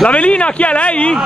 La velina chi è lei?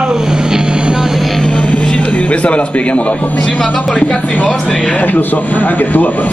Questa ve la spieghiamo dopo. Sì, ma dopo le cazzi vostri, eh. Eh, lo so, anche tua però.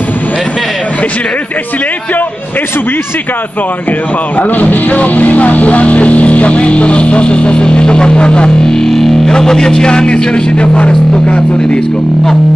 E silenzio, e silenzio e subissi cazzo anche Paolo. Allora, dicevo prima durante il fischiamento, non so se sta sentendo qualcosa, che dopo dieci anni si è riusciti a fare sto cazzo di disco. No.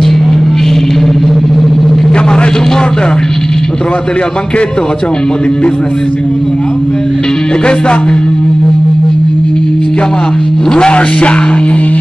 Si chiama Red Room Order, lo trovate lì al banchetto, facciamo un po' di business. E questa si chiama Rorschach!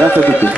Grazie a tutti.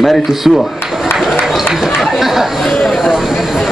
Merito suo.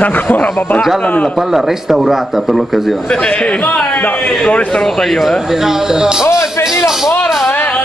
Ancora La babà. gialla nella palla restaurata per l'occasione. Sì. No, l'ho restaurata io, eh. Oh, il penino fuori,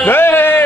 eh!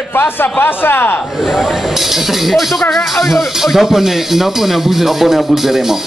Eh, passa, passa! Oh, tocca oh, oh, Dopo ne, dopo ne abuseremo. Dopo ne abuseremo.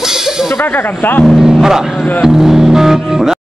tocca a cantare. Ora,